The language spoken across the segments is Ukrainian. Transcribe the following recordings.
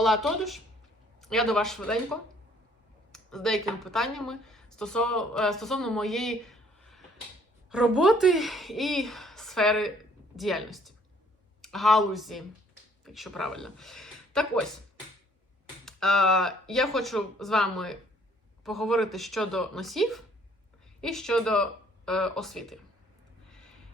Ола Тодуш. Я до вас швиденько з деякими питаннями стосовно, е, стосовно моєї роботи і сфери діяльності. Галузі, якщо правильно. Так ось, е, я хочу з вами поговорити щодо носів і щодо е, освіти.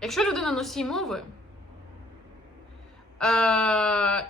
Якщо людина носій мови,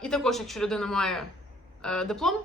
і також якщо людина має диплом,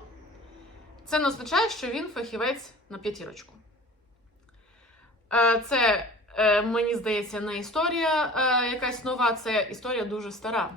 це не означає, що він фахівець на п'ятірочку. Е, це, е, мені здається, не історія е, якась нова, це історія дуже стара.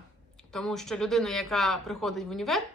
Тому що людина, яка приходить в універ,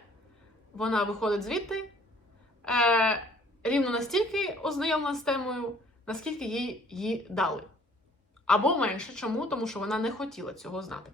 вона виходить звідти е, рівно настільки ознайомлена з темою, наскільки їй її дали. Або менше. Чому? Тому що вона не хотіла цього знати.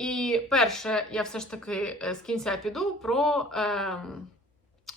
І перше, я все ж таки е, з кінця піду про е,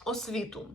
освіту.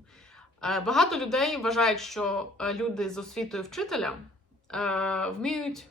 Е, багато людей вважають, що е, люди з освітою вчителя е, вміють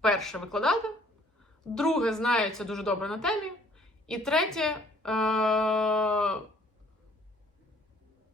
перше викладати, друге знаються дуже добре на темі, і третє е,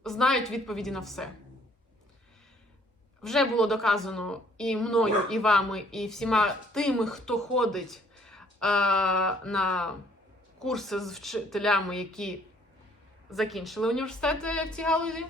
знають відповіді на все. Вже було доказано і мною, і вами, і всіма тими, хто ходить на курси з вчителями, які закінчили університети в цій галузі.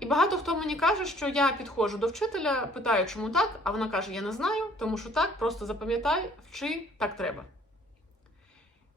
І багато хто мені каже, що я підходжу до вчителя, питаю, чому так, а вона каже: Я не знаю, тому що так, просто запам'ятай, вчи, так треба.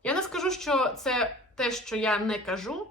Я не скажу, що це те, що я не кажу,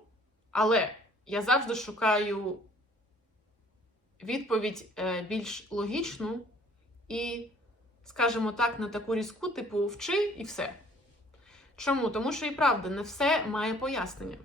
але я завжди шукаю відповідь е, більш логічну і, скажімо так, не таку різку, типу вчи і все. Чому? Тому що і правда, не все має пояснення.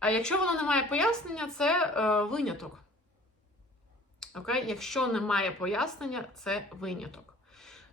А якщо воно не має пояснення, це е, виняток. Окей? Якщо немає пояснення, це виняток.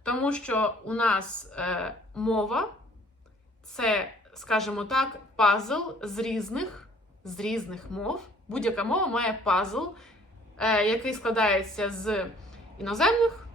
Тому що у нас е, мова це, скажімо так, пазл з різних, з різних мов. Будь-яка мова має пазл, е, який складається з іноземних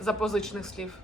запозичених слів,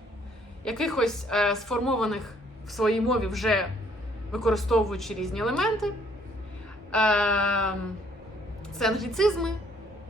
якихось е, сформованих в своїй мові вже використовуючи різні елементи. Е, це англіцизми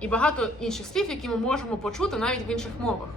і багато інших слів, які ми можемо почути навіть в інших мовах,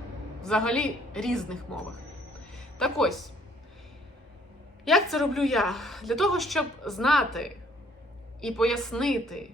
взагалі різних мовах. Так ось, як це роблю я? Для того, щоб знати і пояснити,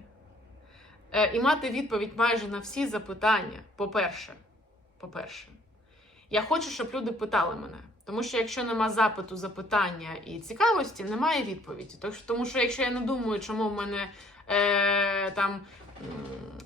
е, і мати відповідь майже на всі запитання, по-перше, по-перше, я хочу, щоб люди питали мене. Тому що якщо нема запиту, запитання і цікавості, немає відповіді. Тому що якщо я не думаю, чому в мене е, там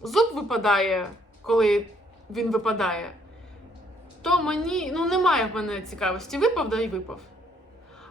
зуб випадає, коли він випадає, то мені ну, немає в мене цікавості. Випав, да і випав.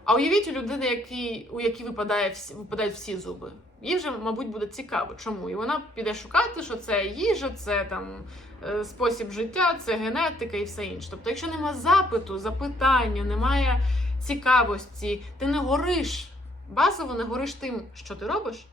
А уявіть у людини, який, у якій випадає випадають всі зуби. Їй вже, мабуть, буде цікаво. Чому? І вона піде шукати, що це їжа, це там е, спосіб життя, це генетика і все інше. Тобто, якщо нема запиту, запитання, немає цікавості, ти не гориш, базово не гориш тим, що ти робиш,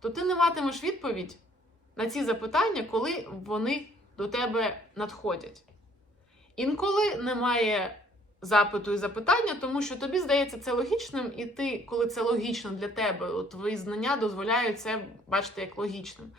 то ти не матимеш відповідь на ці запитання, коли вони до тебе надходять. Інколи немає запиту і запитання, тому що тобі здається це логічним, і ти, коли це логічно для тебе, твої знання дозволяють це бачити як логічним.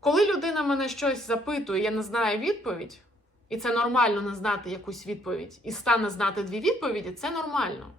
Коли людина мене щось запитує, я не знаю відповідь, і це нормально не знати якусь відповідь, і стане знати дві відповіді, це нормально.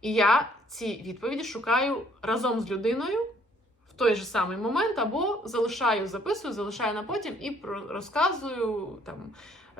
І я ці відповіді шукаю разом з людиною в той же самий момент, або залишаю, записую, залишаю на потім і розказую, там,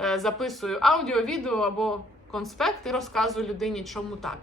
е, записую аудіо, відео або конспект і розказую людині, чому так.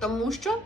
Тому що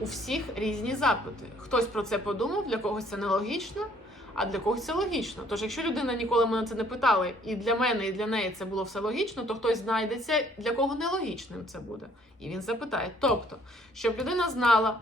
у всіх різні запити. Хтось про це подумав, для когось це нелогічно, а для когось це логічно. Тож, якщо людина ніколи мене це не питала, і для мене, і для неї це було все логічно, то хтось знайдеться, для кого нелогічним це буде. І він запитає. Тобто, щоб людина знала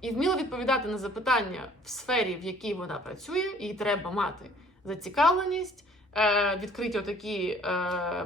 і вміла відповідати на запитання в сфері, в якій вона працює, їй треба мати зацікавленість, е, відкриті отакі е,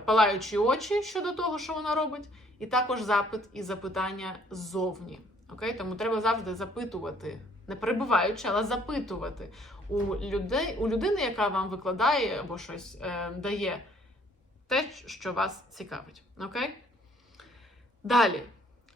палаючі очі щодо того, що вона робить, і також запит і запитання ззовні. Окей? Тому треба завжди запитувати, не перебуваючи, але запитувати у людей, у людини, яка вам викладає або щось е, дає, те, що вас цікавить. Окей? Далі.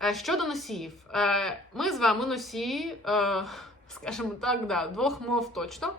Е, Щодо носіїв, Е, ми з вами носії, е, скажімо так, да, двох мов точно.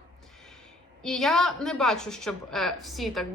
І я не бачу, щоб е, всі так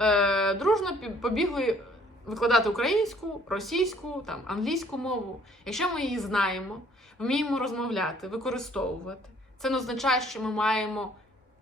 е, дружно побігли викладати українську, російську, там, англійську мову. Якщо ми її знаємо, вміємо розмовляти, використовувати, це не означає, що ми маємо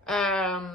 ем,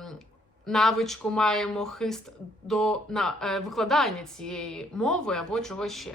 навичку, маємо хист до на, е, викладання цієї мови або чогось ще.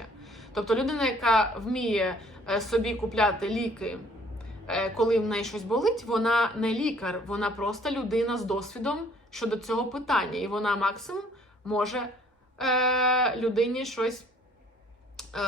Тобто людина, яка вміє е, собі купляти ліки, е, коли в неї щось болить, вона не лікар, вона просто людина з досвідом щодо цього питання, і вона максимум може е, людині щось е,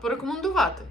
порекомендувати.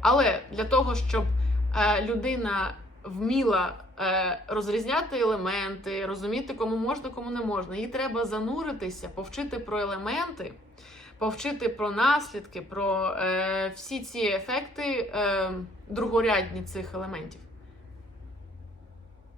Але для того, щоб е, людина вміла е, розрізняти елементи, розуміти, кому можна, кому не можна, їй треба зануритися, повчити про елементи, повчити про наслідки, про е, всі ці ефекти е, другорядні цих елементів.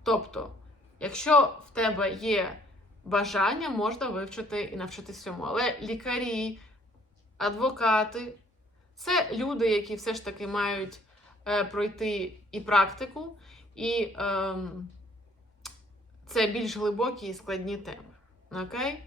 Тобто, якщо в тебе є бажання, можна вивчити і навчитись цьому. Але лікарі, адвокати це люди, які все ж таки мають е, пройти і практику, і ем, це більш глибокі і складні теми. Окей?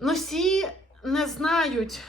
Носії не знають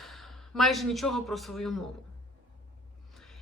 майже нічого про свою мову,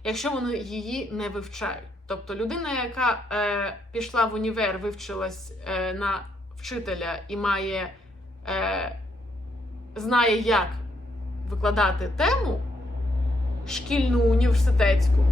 якщо вони її не вивчають. Тобто людина, яка е, пішла в універ, вивчилась е, на вчителя і має, е, знає, як викладати тему шкільну, університетську,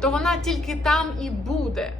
то вона тільки там і буде,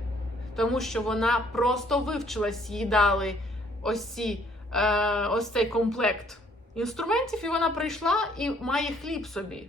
тому що вона просто вивчилась, їй дали ось, ці, е, ось цей комплект інструментів, і вона прийшла і має хліб собі.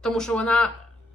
Тому що вона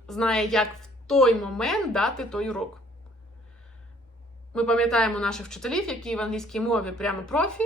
знає, як в той момент дати той урок. Ми пам'ятаємо наших вчителів, які в англійській мові прямо профі.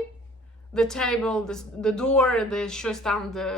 The table, the, the door, the щось там, the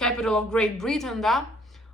capital of Great Britain, да?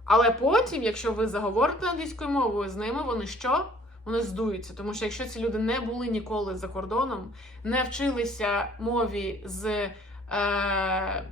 Але потім, якщо ви заговорите англійською мовою з ними, вони що? Вони здуються. Тому що якщо ці люди не були ніколи за кордоном, не вчилися мові з е,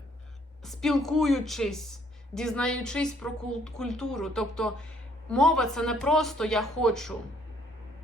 спілкуючись, дізнаючись про кул- культуру. Тобто мова це не просто я хочу,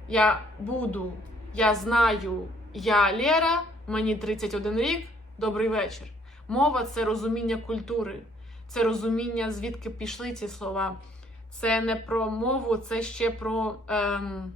я буду, я знаю, я Лера, мені 31 рік, добрий вечір. Мова це розуміння культури, це розуміння, звідки пішли ці слова. Це не про мову, це ще про ем,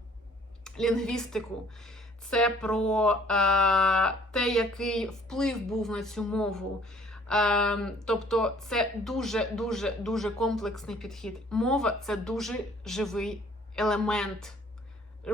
лінгвістику, це про е, те, який вплив був на цю мову. Ем, тобто це дуже дуже дуже комплексний підхід. Мова це дуже живий елемент.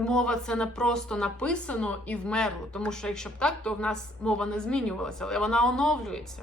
Мова це не просто написано і вмерло. Тому що якщо б так, то в нас мова не змінювалася, але вона оновлюється.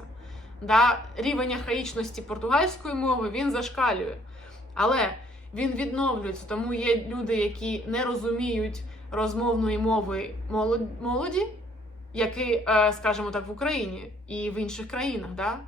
Да? Рівень архаїчності португальської мови він зашкалює. Але він відновлюється, тому є люди, які не розуміють розмовної мови молоді, які, е, скажімо так, в Україні і в інших країнах. Да?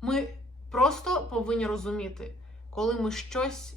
Ми просто повинні розуміти, коли ми щось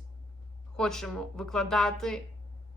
хочемо викладати,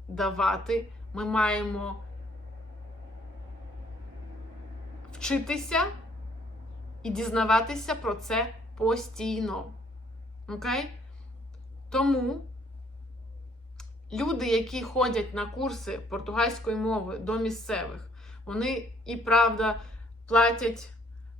давати, ми маємо вчитися і дізнаватися про це постійно. Окей? Тому люди, які ходять на курси португальської мови до місцевих, вони і правда платять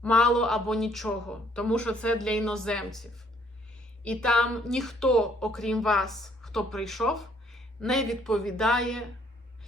мало або нічого, тому що це для іноземців. І там ніхто, окрім вас, хто прийшов, не відповідає.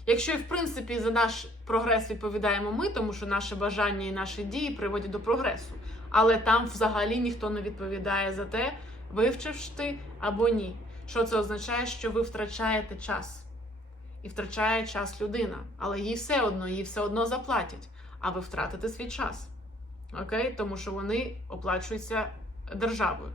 Якщо і в принципі за наш прогрес відповідаємо ми, тому що наше бажання і наші дії приводять до прогресу. Але там взагалі ніхто не відповідає за те, вивчивши ти або ні. Що це означає, що ви втрачаєте час. І втрачає час людина. Але їй все одно, їй все одно заплатять, а ви втратите свій час. Окей? Тому що вони оплачуються державою.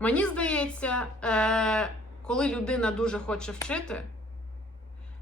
Мені здається, е, коли людина дуже хоче вчити,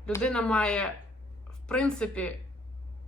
людина має, в принципі,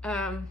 е,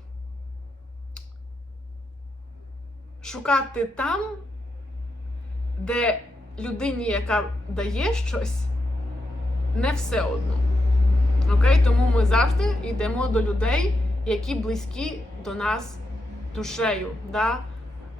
шукати там, де людині, яка дає щось, не все одно. Окей? Тому ми завжди йдемо до людей, які близькі до нас душею, да?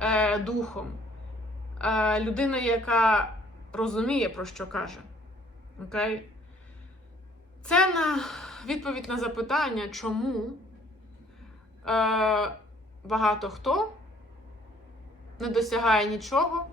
е, духом. е, людина, яка розуміє, про що каже. Окей? Це на відповідь на запитання, чому е, багато хто не досягає нічого,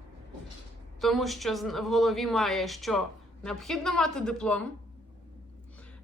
тому що в голові має, що необхідно мати диплом,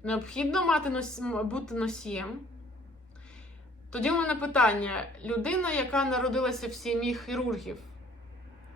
необхідно мати нос... бути носієм. Тоді у мене питання: людина, яка народилася в сім'ї хірургів,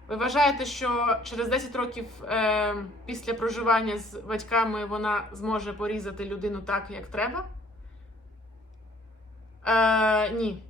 ви вважаєте, що через 10 років е, після проживання з батьками вона зможе порізати людину так, як треба? Е, ні.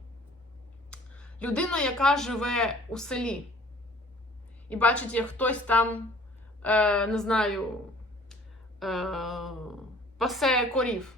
Людина, яка живе у селі і бачить, як хтось там, е, не знаю, е, пасе корів.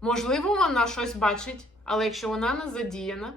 Можливо, вона щось бачить, але якщо вона не задіяна,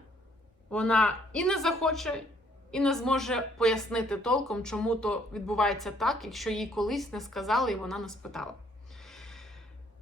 вона і не захоче, і не зможе пояснити толком, чому то відбувається так, якщо їй колись не сказали і вона не спитала.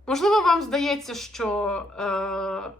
Можливо, вам здається, що е,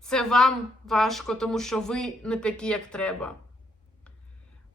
це вам важко, тому що ви не такі, як треба.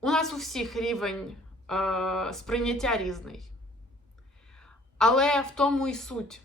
У нас у всіх рівень е, сприйняття різний. Але в тому і суть,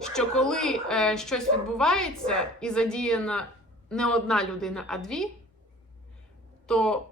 що коли е, щось відбувається і задіяна не одна людина, а дві, то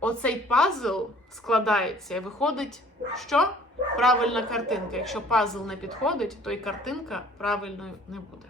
оцей пазл складається і виходить, що? Правильна картинка. Якщо пазл не підходить, то і картинка правильною не буде.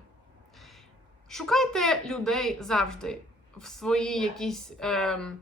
Шукайте людей завжди в своїй якійсь. ем,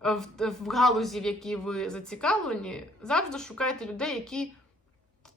в, в галузі, в якій ви зацікавлені, завжди шукайте людей, які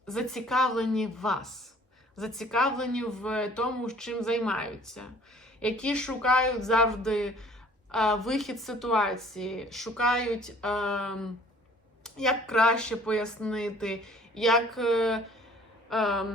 зацікавлені в вас, зацікавлені в тому, чим займаються, які шукають завжди е, вихід з ситуації, шукають, е, як краще пояснити, як е, е,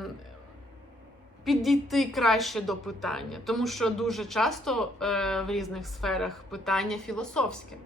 підійти краще до питання. Тому що дуже часто е, в різних сферах питання філософське,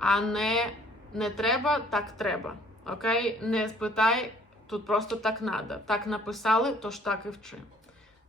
а не не треба, так треба. Окей? Не спитай, тут просто так надо. Так написали, тож так і вчи.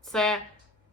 Це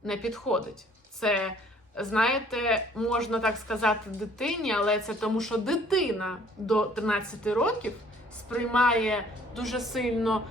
не підходить. Це, знаєте, можна так сказати дитині, але це тому, що дитина до 13 років сприймає дуже сильно,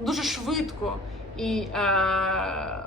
дуже швидко і, е,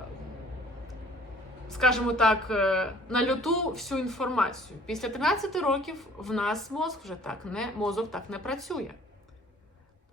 скажімо так, е, на люту всю інформацію. Після 13 років в нас мозок вже так не мозок так не працює.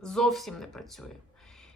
Зовсім не працює.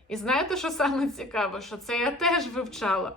І знаєте, що саме цікаво? Що це я теж вивчала.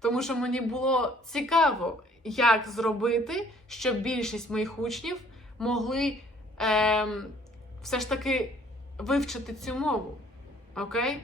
Тому що мені було цікаво, як зробити, щоб більшість моїх учнів могли ем, все ж таки вивчити цю мову. Окей?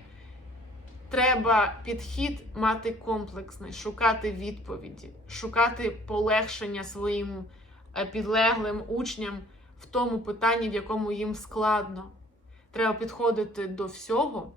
Треба підхід мати комплексний, шукати відповіді, шукати полегшення своїм е, підлеглим учням в тому питанні, в якому їм складно. Треба підходити до всього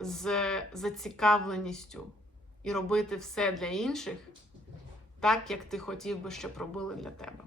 з зацікавленістю і робити все для інших так, як ти хотів би, щоб робили для тебе.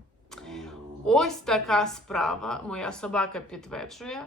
Ось така справа. Моя собака підтверджує.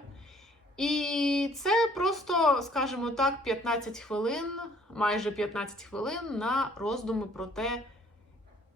І це просто, скажімо так, 15 хвилин, майже 15 хвилин на роздуми про те,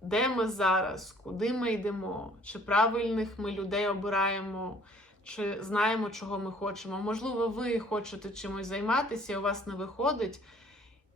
де ми зараз, куди ми йдемо, чи правильних ми людей обираємо, чи знаємо, чого ми хочемо. Можливо, ви хочете чимось займатися, і у вас не виходить.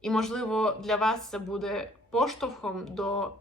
І, можливо, для вас це буде поштовхом до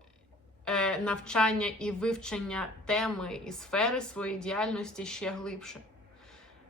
навчання і вивчення теми і сфери своєї діяльності ще глибше.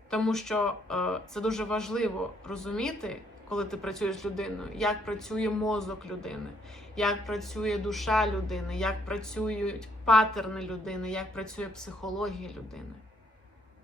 Тому що е, це дуже важливо розуміти, коли ти працюєш з людиною, як працює мозок людини, як працює душа людини, як працюють патерни людини, як працює психологія людини.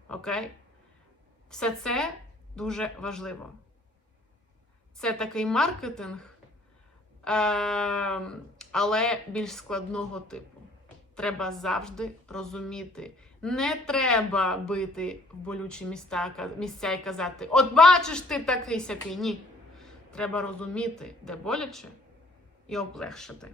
Окей? Все це дуже важливо. Це такий маркетинг, е, але більш складного типу. Треба завжди розуміти. Не треба бити в болючі міста, місця і казати: От бачиш ти такий сякий. Ні. Треба розуміти, де боляче, і облегшити.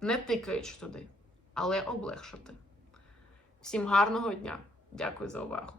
Не тикаючи туди, але облегшити. Всім гарного дня. Дякую за увагу.